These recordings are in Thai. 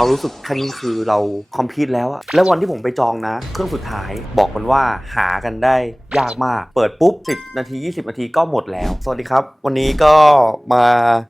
เรารู้สึกแค่นี้คือเราคอมพิวแล้วอะแล้ววันที่ผมไปจองนะ เครื่องสุดท้ายบอกมันว่าหากันได้ยากมาก เปิดปุ๊บ 10 นาที 20 นาทีก็หมดแล้ว สวัสดีครับ วันนี้ก็มา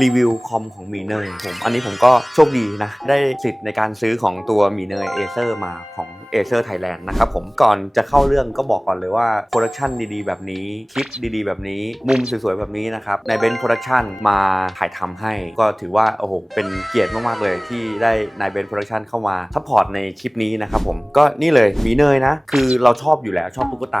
รีวิวคอมของมีเนยผม อันนี้ผมก็โชคดีนะ ได้สิทธิ์ในการซื้อของตัวมีเนยเอเซอร์มาของ เอเซอร์ไทยแลนด์นะครับผมก่อนจะเข้าเรื่องก็บอกก่อนเลยว่าโปรดักชันดีๆ แบบนี้คลิปดีๆ แบบนี้ มุมสวยๆ แบบนี้นะครับในเบนโปรดักชันมาถ่ายทำให้ ก็ถือว่าโอ้โหเป็นเกียรติมากๆเลยที่ได้นายเบนโปรดักชันเข้ามาซัพพอร์ตในคลิปนี้นะครับผมก็นี่เลยมีเนยนะ คือเราชอบอยู่แล้วชอบตุ๊กตา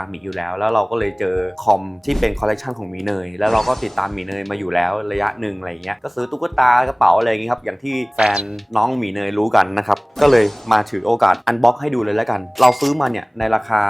หมีอยู่แล้ว แล้วเราก็เลยเจอคอมที่เป็นคอลเลกชันของมีเนยแล้วเราก็ติดตามมีเนยมาอยู่แล้วระยะหนึ่งอะไรอย่างเงี้ยก็ซื้อตุ๊กตากระเป๋าอะไรอย่างเงี้ยครับอย่างที่แฟนน้องมีเนยรู้กันนะครับก็เลยมาถือโอกาสอันบ็อกให้ดูเลยแล้วกัน เราซื้อมาเนี่ยในราคา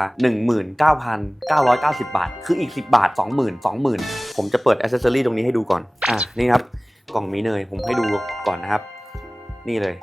19,990 บาท คืออีก 10 บาท 20,000 20,000 ผมจะเปิดอ c เซอรี่ตรงนี้ให้ดูก่อน อะ นี่ครับ กล่องมีเนยผมให้ดูก่อนนะครับ นี่เลย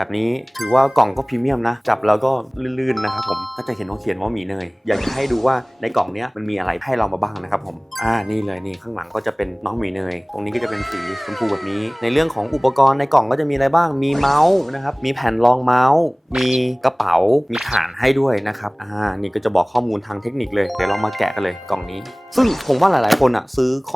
แบบนี้ถือว่ากล่องก็พรีเมียมนะ จับแล้วก็ลื่นๆนะครับผมก็จะเห็นว่าเขียนว่าหมีเนย อยากจะให้ดูว่าในกล่องเนี้ยมันมีอะไรให้เรามาบ้างนะครับผมอ่านี่เลยนี่ข้างหลังก็จะเป็นน้องหมีเนย ตรงนี้ก็จะเป็นสีชมพูแบบนี้ ในเรื่องของอุปกรณ์ในกล่องก็จะมีอะไรบ้างมีเมาส์นะครับมีแผ่นรองเมาส์มีกระเป๋ามีฐานให้ด้วยนะครับอ่านี่ก็จะบอกข้อมูลทางเทคนิคเลยเดี๋ยวเรามาแกะกันเลยกล่องนี้ ซึ่งผมว่าหลายๆคนอะซื้อค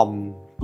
อม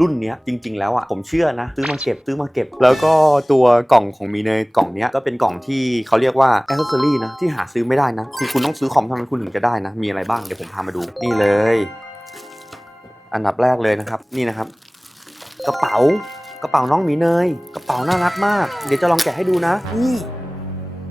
รุ่นเนี้ยจริง ๆ แล้วอะผมเชื่อนะ ซื้อมาเก็บซื้อมาเก็บ แล้วก็ตัวกล่องของมีเนยกล่องเนี้ยก็เป็นกล่องที่เขาเรียกว่า a อ c เซอรี่นะที่หาซื้อไม่ได้นะคือคุณต้องซื้อคอมเท่านั้นคุณถึงจะได้นะ มีอะไรบ้างเดี๋ยวผมพามาดูนี่เลย อันดับแรกเลยนะครับ นี่นะครับ กระเป๋ากระเป๋าน้องหมีเนย กระเป๋าน่ารักมาก เดี๋ยวจะลองแกะให้ดูนะนี่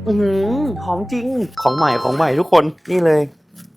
อือหอมจริงของใหม่ของใหม่ทุกคนนี่เลย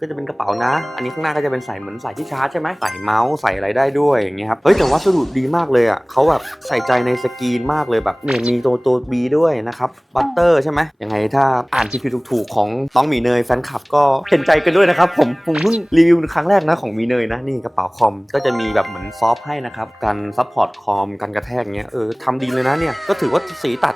ก็จะเป็นกระเป๋านะ อันนี้ข้างหน้าก็จะเป็นใส่เหมือนใส่ที่ชาร์จใช่ไหมใส่เมาส์ใส่อะไรได้ด้วยอย่างเงี้ยครับเฮ้ยแต่วัสดุดีมากเลยอะเขาแบบใส่ใจในสกรีนมากเลยแบบเนี่ยมีตัวตัว B ด้วยนะครับบัตเตอร์ใช่ไหมยังไงถ้าอ่านผิดถูกๆของน้องหมีเนยแฟนคลับก็เห็นใจกันด้วยนะครับผมผมเพิ่งรีวิวครั้งแรกนะของมีเนยนะนี่กระเป๋าคอมก็จะมีแบบเหมือนซอฟให้นะครับการซัพพอร์ตคอมการกระแทกเงี้ยเออทำดีเลยนะเนี่ยก็ถือว่าสีตัด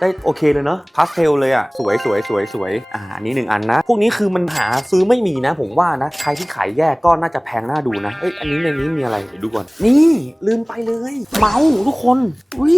ได้โอเคเลยเนาะพาสเทลเลยอะสวยสวยสวยสวยอ่าอันนี้หนึ่งอันนะ พวกนี้คือมันหาซื้อไม่มีนะ ผมว่านะใครที่ขายแยกก็น่าจะแพงน่าดูนะเอ้ยอันนี้ในนี้มีอะไรเดี๋ยวดูก่อน นี่ลืมไปเลย เมาส์ทุกคนอุ้ย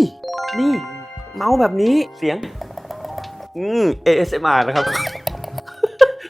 นี่ เมาส์แบบนี้เสียง อืม ASMR นะครับ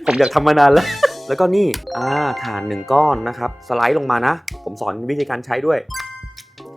ผมอยากทำมานานแล้วแล้วก็นี่ อ่า ฐานหนึ่งก้อนนะครับ สไลด์ลงมานะ ผมสอนวิธีการใช้ด้วย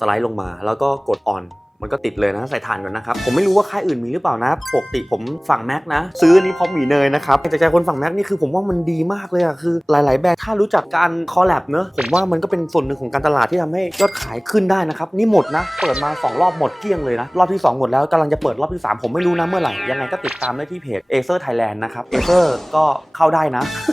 สไลด์ลงมา แล้วก็กดออน มันก็ติดเลยนะใส่ถ่านก่อนนะครับ ผมไม่รู้ว่าค่ายอื่นมีหรือเปล่านะปกติผมฝั่งแม็กนะ ซื้อนี้พร้อมหมีเนยนะครับแต่ใจคนฝั่งแม็กนี่คือผมว่ามันดีมากเลยอะคือหลาย ๆ แบรนด์ถ้ารู้จักการคอลแลบเนอะผมว่ามันก็เป็นส่วนหนึ่งของการตลาดที่ทำให้ยอดขายขึ้นได้นะครับนี่หมดนะ เปิดมา 2 รอบหมดเกลี้ยงเลยนะ รอบที่ 2 หมดแล้วกำลังจะเปิดรอบที่ 3 ผมไม่รู้นะเมื่อไหร่ยังไงก็ติดตามได้ที่เพจ Acer Thailand นด์นะครับ Acer ก็เข้าได้นะ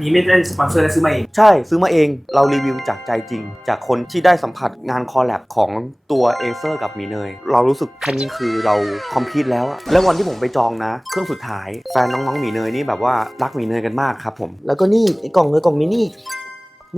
นี่ไม่ได้สปอนเซอร์และซื้อมาเอง ใช่ซื้อมาเองเรารีวิวจากใจจริง จากคนที่ได้สัมผัสงานคอลแลบของตัวเอเซอร์กับมีเนย เรารู้สึกแค่นี้คือเราคอมพิวแล้วอะแล้ววันที่ผมไปจองนะ เครื่องสุดท้ายแฟนน้องๆหมีเนยนี่แบบว่ารักหมีเนยกันมากครับผม แล้วก็นี่ไอ้กล่องเลยกล่องมินี่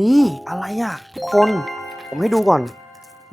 นี่อะไรอะคนผมให้ดูก่อน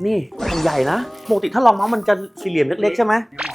นี่แผ่นใหญ่นะปกติถ้าลองเมาส์มันจะสี่เหลี่ยมเล็กๆใช่ไหม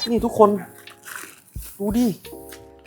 นี่ทุกคน ดูดิ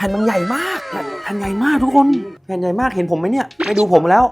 ผ่นมันใหญ่มากแผ่นแผ่นใหญ่มากทุกคน แผ่นใหญ่มากเห็นผมไหมเนี่ย ไม่ดูผมแล้ว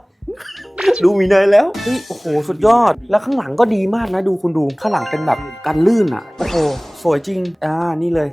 ดูมีเนยแล้วเฮ้ยโอ้โห สุดยอด แล้วข้างหลังก็ดีมากนะ ดูคุณดู ข้างหลังเป็นแบบกันลื่นอะ โอ้โห สวยจริง อ่า นี่เลย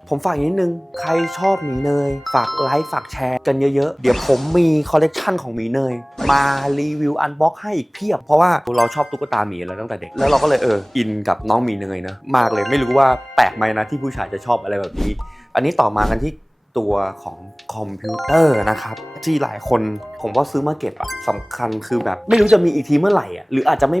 ผมฝากอีกนิดนึง ใครชอบหมีเนย ฝากไลค์ ฝากแชร์กันเยอะๆ เดี๋ยวผมมีคอลเลกชันของหมีเนย มารีวิวอันบ็อกให้อีกเพียบ เพราะว่าเราชอบตุ๊กตาหมีแล้วตั้งแต่เด็ก แล้วเราก็เลยเออ อินกับน้องหมีเนยนะ มากเลย ไม่รู้ว่าแปลกไหมนะที่ผู้ชายจะชอบอะไรแบบนี้ อันนี้ต่อมากันที่ ตัวของคอมพิวเตอร์นะครับที่หลายคนผมว่าซื้อมาเก็บอะสำคัญคือแบบ ไม่รู้จะมีอีกทีเมื่อไหร่อะหรืออาจจะไม่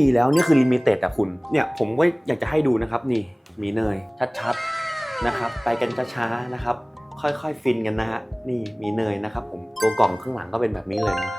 มีแล้วนี่คือลิมิเต็ดอะคุณเนี่ยผมก็อยากจะให้ดูนะครับนี่มีเนยชัดๆนะครับไปกันช้าๆนะครับ ค่อยๆฟินกันนะฮะนี่มีเนยนะครับ ผมตัวกล่องข้างหลังก็เป็นแบบนี้เลยนะ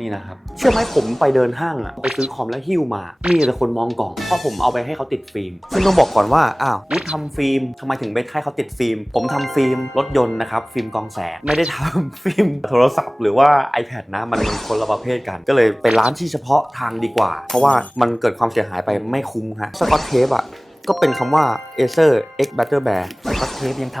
นี่นะครับเชื่อไหมผมไปเดินห้างอะไปซื้อคอมแล้วหิ้วมา มีแต่คนมองกล่องเพราะผมเอาไปให้เขาติดฟิล์มซึ่งต้องบอกก่อนว่าอ้าววุฒทำฟิล์มทำไมถึงไปให้เขาติดฟิล์ม ผมทำฟิล์มรถยนต์นะครับฟิล์มกองแสงไม่ได้ทำฟิล์มโทรศัพท์ หรือว่า iPad นะมันคนละประเภทกัน ก็เลยไปร้านที่เฉพาะทางดีกว่า เพราะว่ามันเกิดความเสียหายไปไม่คุ้มฮะสกอตเทปอะก็เป็นคำว่า Acer X Butter Bear ก็เทปยังท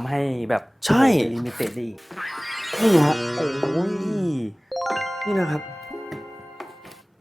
ำให้แบบใช่ลิมิเต็ดได้อีกนี่ฮะโอ้ยนี่นะครับ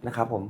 นะครับผม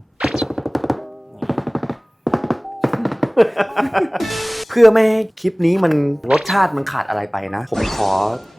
เพื่อไม่ให้คลิปนี้มันรสชาติมันขาดอะไรไปนะ ผมขอ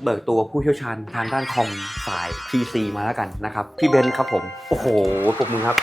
เบิกตัวผู้เชี่ยวชาญทางด้านคอมสาย PC มาแล้วกันนะครับ พี่เบนซ์ครับผม โอ้โหปรบมือครับ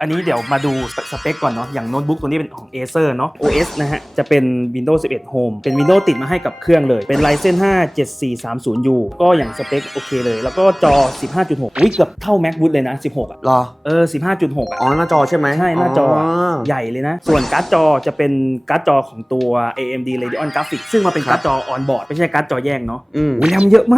อันนี้เดี๋ยวมาดูสเปคก่อนเนาะอย่างโน้ตบุ๊กตัวนี้เป็นของ Acer เนาะ OS นะฮะ จะเป็น Windows 11 Home เป็น Windows ติดมาให้กับเครื่องเลย เป็น Ryzen 5 7430U ก็อย่างสเปคโอเคเลย แล้วก็จอ 15.6 อุ้ยเกือบเท่า MacBook เลยนะ 16อะรอ เออ 15.6อะ อ๋อ หน้าจอใช่ไหมใช่ หน้าจออะใหญ่เลยนะ ส่วนการ์ดจอจะเป็นการ์ดจอของตัว AMD Radeon Graphics ซึ่งมาเป็นการ์ดจอ on board ไม่ใช่การ์ดจอแยกเนาะอืมโอ้ยแรมเยอะม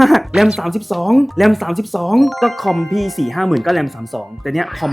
ากแรม32แรม32 ก็คอมพี่4 5 0 0 0 0ก็แรม32แต่เนี้ยคอม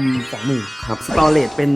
20,000ครับสตอเรจเป็น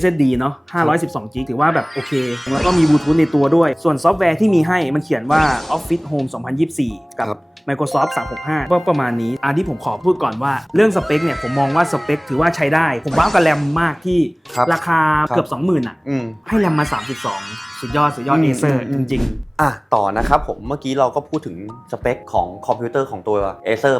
SSD เนาะ512 g ถือว่าแบบโอเค แล้วก็มีบลูทูธในตัวด้วย ส่วนซอฟต์แวร์ที่มีให้มันเขียนว่า Office Home 2024 กับครับ Microsoft 365 ก็ประมาณนี้อันที่ผมขอพูดก่อนว่าเรื่องสเปคเนี่ยผมมองว่าสเปคถือว่าใช้ได้ ผมว้าวกับแรมมากที่ครับราคาเกือบ 20,000อะ อืม ให้แรมมา 32 สุดยอด สุดยอดอืมเอเซอร์อืจมริง อะต่อนะครับผมเมื่อกี้เราก็พูดถึงสเปคของคอมพิวเตอร์ของตัว Acer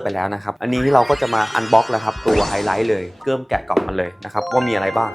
ไปแล้วนะครับ อันนี้เราก็จะมาอันบ็อกแล้วครับ ตัวไฮไลท์เลยเริ่มแกะกล่องมันเลยนะครับ ว่ามีอะไรบ้าง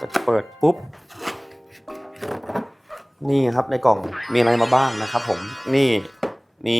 ก็จะเปิดปุ๊บ นี่ครับในกล่องมีอะไรมาบ้างนะครับผมนี่ มี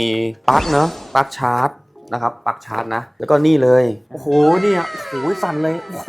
ปลั๊กเนอะปลั๊กชาร์จนะครับปลั๊กชาร์จนะ แล้วก็นี่เลย โอ้โหเนี่ยโอ้โหสั่นเลยโอ้โห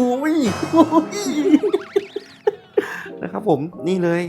นะครับผมนี่เลย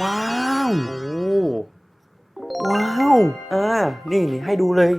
ว้าวโอ้ว้าวเออนี่นี่ให้ดูเลย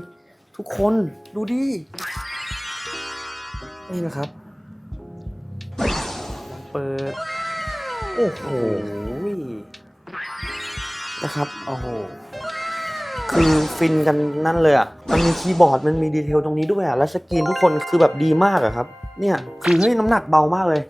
ทุกคนดูดินี่นะครับ เปิด โอ้โหนะครับโอ้โห คือฟินกันนั่นเลยอะ มันมีคีย์บอร์ดมันมีดีเทลตรงนี้ด้วยอะ แล้วสกรีนทุกคนคือแบบดีมากอะครับ เนี่ยคือเฮ้ยน้ำหนักเบามากเลย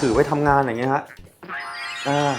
ถือไว้ทำงานอย่างเงี้ยฮะ อ่า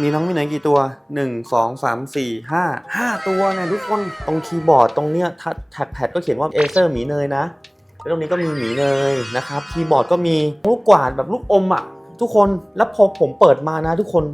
มีน้องมีไหนกี่ตัว 1 2 3 4 5 5 ตัวเนี่ยทุกคน ตรงคีย์บอร์ดตรงเนี้ยแท็กแพดก็เขียนว่า Acer หมีเนยนะแล้วตรงนี้ก็มีหมีเนยนะครับ คีย์บอร์ดก็มีลูกกวาดแบบลูกอมอะ ทุกคน แล้วพอผมเปิดมานะทุกคน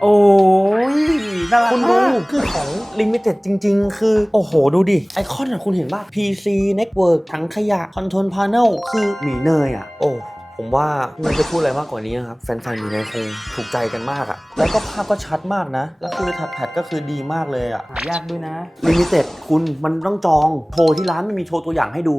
โอ้ย น่ารักคุณดูมากคือของ Limited จริง ๆ คือ โอ้โห ดูดิ ไอคอนอะคุณเห็นป่ะ PC Network ถังขยะ Control Panel คือหมีเนยอะโอ้ ผมว่ามันจะพูดอะไรมากกว่านี้นะครับแฟนๆหมีเนยคงถูกใจกันมากอะแล้วก็ภาพก็ชัดมากนะ แล้วคือทัดแพดก็คือดีมากเลยอะหายากด้วยนะ ลิมิเต็ดคุณมันต้องจองโชว์ที่ร้านไม่มีโชว์ตัวอย่างให้ดู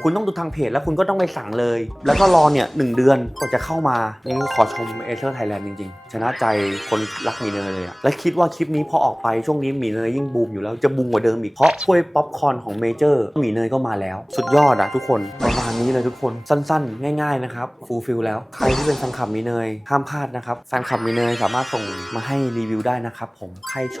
คุณต้องดูทางเพจแล้วคุณก็ต้องไปสั่งเลย แล้วก็รอเนี่ยหนึ่งเดือนกว่าจะเข้ามานี่ขอชมเอเชอร์ไทยแลนด์จริงๆ ชนะใจคนรักหมีเนยเลยอะและคิดว่าคลิปนี้พอออกไปช่วงนี้หมีเนยยิ่งบูมอยู่แล้วจะบูมกว่าเดิมอีกเพราะถ้วยป๊อปคอร์นของเมเจอร์หมีเนยก็มาแล้ว สุดยอดอะทุกคนประมาณนี้เลยทุกคนสั้นๆ ง่าย ๆนะครับฟูลฟิลแล้ว ใครที่เป็นแฟนคลับหมีเนยห้ามพลาดนะครับแฟนคลับหมีเนยสามารถส่งมาให้รีวิวได้นะครับผมใครช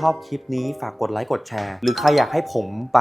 อบคลิปนี้ฝากกดไลค์กดแชร์ หรือใครอยากให้ผมไป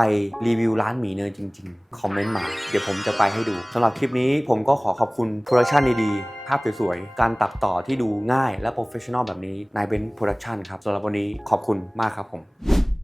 รีวิวร้านหมีเนยจริงๆ คอมเมนต์มา เดี๋ยวผมจะไปให้ดูสำหรับคลิปนี้ผมก็ขอขอบคุณโปรดักชันดีๆภาพสวยๆการตัดต่อที่ดูง่ายและโปรเฟชชั่นอลแบบนี้นายเบนโปรดักชันครับสำหรับวันนี้ขอบคุณมากครับผม